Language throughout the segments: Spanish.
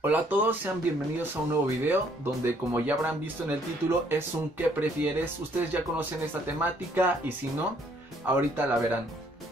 Hola a todos, sean bienvenidos a un nuevo video donde como ya habrán visto en el título es un ¿qué prefieres? Ustedes ya conocen esta temática y si no, ahorita la verán.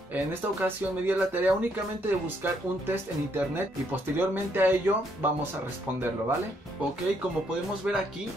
En esta ocasión me di la tarea únicamente de buscar un test en internet y posteriormente a ello vamos a responderlo, ¿vale? Ok, como podemos ver aquí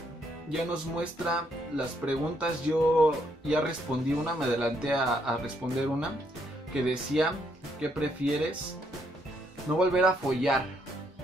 ya nos muestra las preguntas, yo ya respondí una, me adelanté a, a responder una que decía ¿qué prefieres? No volver a follar,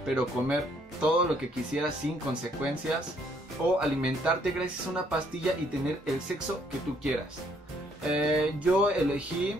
pero comer todo lo que quisieras sin consecuencias o alimentarte gracias a una pastilla y tener el sexo que tú quieras. Eh, yo elegí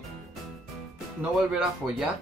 no volver a follar,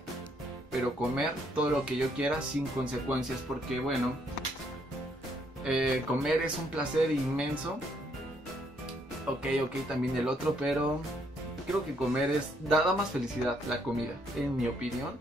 pero comer todo lo que yo quiera sin consecuencias, porque bueno, eh, comer es un placer inmenso. Ok, ok, también el otro, pero creo que comer es da más felicidad la comida, en mi opinión.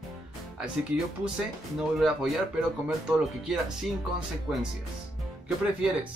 Así que yo puse no volver a follar, pero comer todo lo que quiera sin consecuencias. ¿Qué prefieres?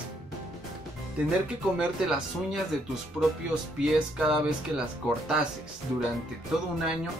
Tener que comerte las uñas de tus propios pies cada vez que las cortases durante todo un año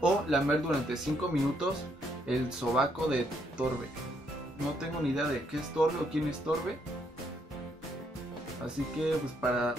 o lamer durante 5 minutos el sobaco de Torbe. No tengo ni idea de qué es Torbe o quién es Torbe. Así que pues para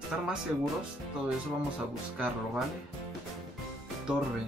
estar más seguros, todo eso vamos a buscarlo, ¿vale? Torbe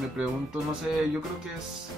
me pregunto, no sé, yo creo que es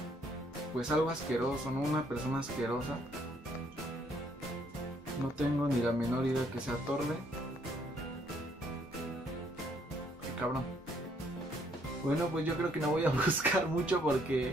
pues algo asqueroso, ¿no? Una persona asquerosa. No tengo ni la menor idea que sea torbe. Qué cabrón. Bueno, pues yo creo que no voy a buscar mucho porque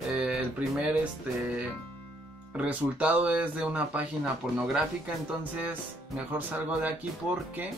eh, el primer este resultado es de una página pornográfica, entonces mejor salgo de aquí porque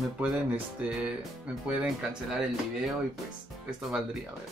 me pueden este me pueden cancelar el video y pues esto valdría ver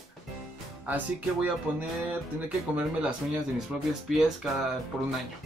así que voy a poner tener que comerme las uñas de mis propios pies cada por un año.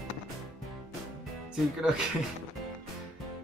Sí creo que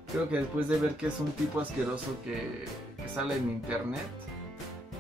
creo que después de ver que es un tipo asqueroso que, que sale en internet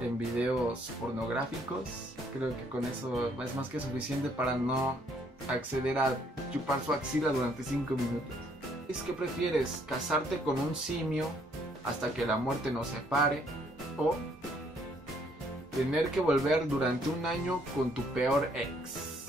en videos pornográficos creo que con eso es más que suficiente para no acceder a chupar su axila durante 5 minutos. Es que prefieres casarte con un simio hasta que la muerte nos separe o tener que volver durante un año con tu peor ex.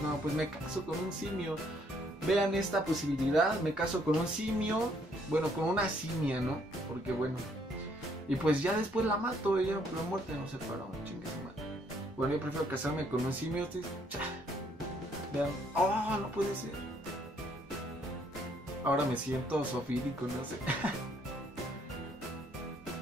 No, pues me caso con un simio. Vean esta posibilidad, me caso con un simio, bueno, con una simia, ¿no? Porque bueno. Y pues ya después la mato, ella la muerte nos separó, chingue su madre. Bueno, yo prefiero casarme con un simio. Vean, oh, no puede ser. Ahora me siento sofílico, no sé.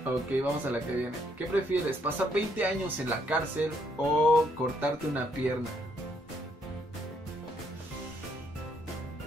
ok, vamos a la que viene. ¿Qué prefieres? ¿Pasar 20 años en la cárcel o cortarte una pierna?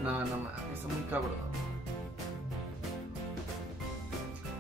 No, no mames, está muy cabrón.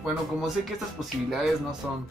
Bueno, como sé que estas posibilidades no son,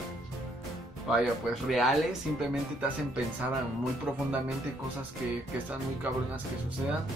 vaya, pues reales, simplemente te hacen pensar muy profundamente cosas que, que están muy cabronas que sucedan.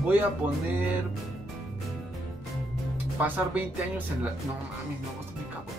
Voy a poner pasar 20 años en la. No mames, no, estoy cabrón.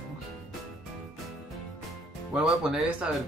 Bueno, voy a poner esta a ver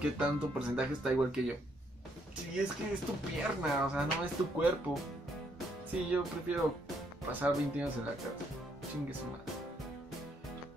qué tanto porcentaje está igual que yo. Sí, es que es tu pierna, o sea, no es tu cuerpo. Sí, yo prefiero pasar 20 años en la cárcel. Chingue su madre.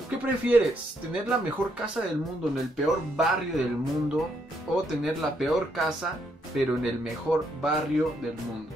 ¿Qué prefieres? ¿Tener la mejor casa del mundo en el peor barrio del mundo? ¿O tener la peor casa pero en el mejor barrio del mundo?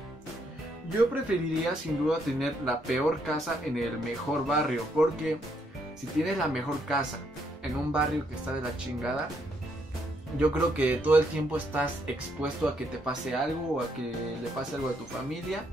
Yo preferiría sin duda tener la peor casa en el mejor barrio, porque si tienes la mejor casa en un barrio que está de la chingada, yo creo que todo el tiempo estás expuesto a que te pase algo o a que le pase algo a tu familia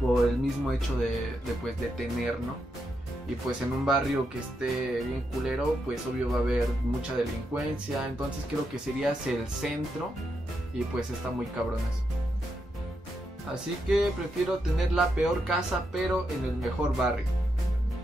por el mismo hecho de, pues, de tener, ¿no? Y pues en un barrio que esté bien culero, pues obvio va a haber mucha delincuencia, entonces creo que serías el centro y pues está muy cabrón eso. Así que prefiero tener la peor casa pero en el mejor barrio.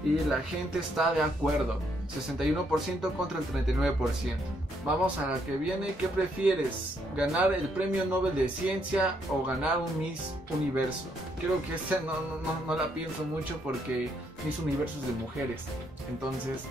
Y la gente está de acuerdo. 61% contra el 39%. Vamos a la que viene. ¿Qué prefieres? ¿Ganar el premio Nobel de Ciencia o ganar un Miss Universo? Creo que esta no, no, no la pienso mucho porque Miss Universo es de mujeres. Entonces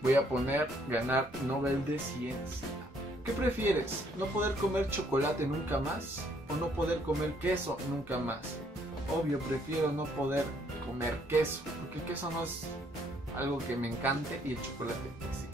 voy a poner ganar Nobel de Ciencia. ¿Qué prefieres? ¿No poder comer chocolate nunca más? ¿O no poder comer queso nunca más? Obvio, prefiero no poder comer queso, porque queso no es algo que me encante y el chocolate sí.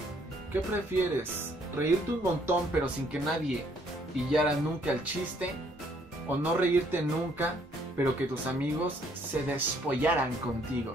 ¿Qué prefieres? reírte un montón pero sin que nadie pillara nunca el chiste, o no reírte nunca pero que tus amigos se despollaran contigo.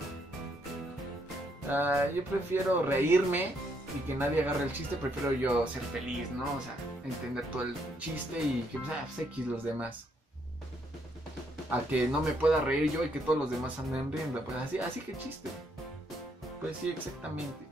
Ah, yo prefiero reírme y que nadie agarre el chiste, prefiero yo ser feliz, ¿no? O sea, entender todo el chiste y que pues, ah, pues, X los demás. A que no me pueda reír yo y que todos los demás anden riendo. Pues así, así que chiste. Pues sí, exactamente.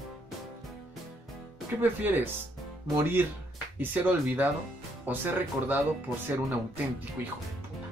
¿Qué prefieres? ¿Morir y ser olvidado? ¿O ser recordado por ser un auténtico hijo de puta?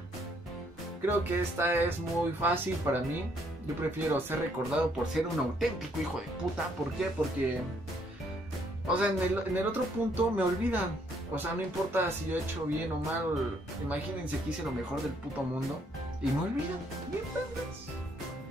Creo que esta es muy fácil para mí. Yo prefiero ser recordado por ser un auténtico hijo de puta. ¿Por qué? Porque o sea, en el, otro punto me olvidan. O sea, no importa si yo he hecho bien o mal. Imagínense que hice lo mejor del puto mundo. Y me olvidan.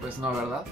Pues no, ¿verdad?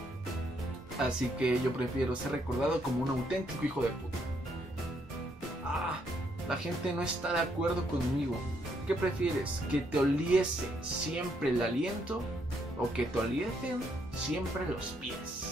Así que yo prefiero ser recordado como un auténtico hijo de puta. Ah, la gente no está de acuerdo conmigo. ¿Qué prefieres? ¿Que te oliese siempre el aliento o que te oliesen siempre los pies?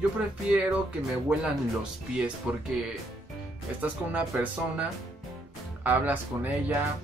Yo prefiero que me huelan los pies porque estás con una persona, hablas con ella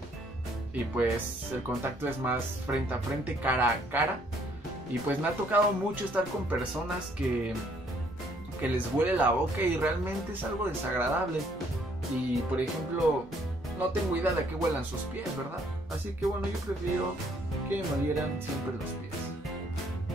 y pues el contacto es más frente a frente, cara a cara. Y pues me ha tocado mucho estar con personas que, que les huele la boca y realmente es algo desagradable. Y por ejemplo, no tengo idea de qué huelan sus pies, ¿verdad? Así que bueno, yo prefiero que me olieran siempre los pies.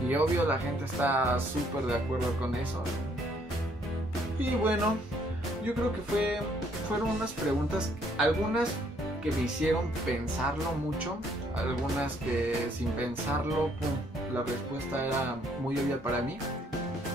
Y obvio la gente está súper de acuerdo con eso. Y bueno, yo creo que fue, fueron unas preguntas, algunas que me hicieron pensarlo mucho, algunas que sin pensarlo, la respuesta era muy obvia para mí.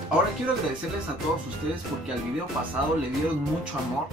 Ahora quiero agradecerles a todos ustedes porque al video pasado le dieron mucho amor.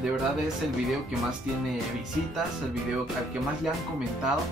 De verdad es el video que más tiene visitas, el video al que más le han comentado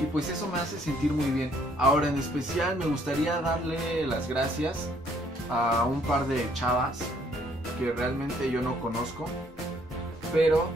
y pues eso me hace sentir muy bien. Ahora en especial me gustaría darle las gracias a un par de chavas que realmente yo no conozco, pero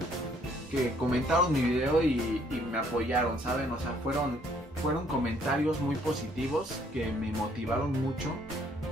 que comentaron mi video y, me apoyaron, ¿saben? O sea, fueron, fueron comentarios muy positivos que me motivaron mucho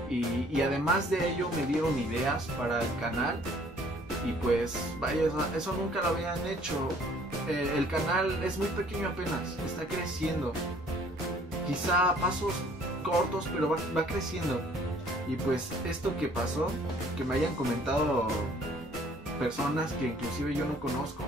y, y además de ello me dieron ideas para el canal y pues vaya, eso nunca lo habían hecho. Eh, el canal es muy pequeño apenas, está creciendo. Quizá pasos cortos, pero va, creciendo. Y pues esto que pasó, que me hayan comentado personas que inclusive yo no conozco,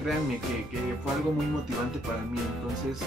créanme que, que fue algo muy motivante para mí. Entonces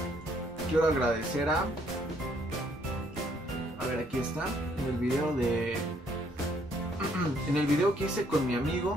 quiero agradecer a... A ver, aquí está, en el video de en el video que hice con mi amigo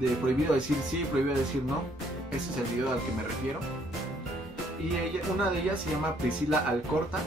de prohibido decir sí, prohibido decir no, ese es el video al que me refiero. Y ella, una de ellas se llama Priscila Alcorta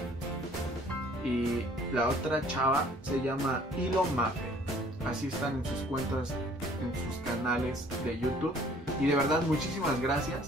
y la otra chava se llama Hilo Mafe. Así están en sus cuentas, en sus canales de YouTube. Y de verdad, muchísimas gracias.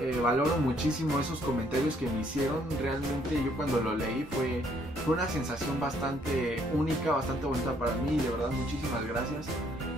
Eh, valoro muchísimo esos comentarios que me hicieron. Realmente yo cuando lo leí fue fue una sensación bastante única, bastante bonita para mí de verdad muchísimas gracias.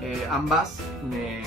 Eh, ambas me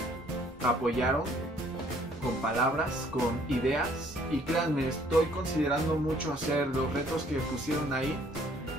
apoyaron con palabras, con ideas y créanme, estoy considerando mucho hacer los retos que pusieron ahí,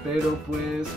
pero pues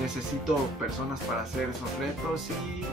necesito personas para hacer esos retos y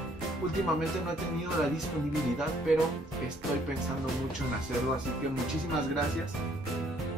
últimamente no he tenido la disponibilidad, pero estoy pensando mucho en hacerlo, así que muchísimas gracias.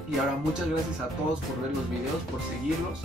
Y ahora muchas gracias a todos por ver los videos, por seguirlos.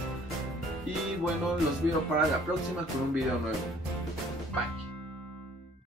Y bueno, los veo para la próxima con un video nuevo.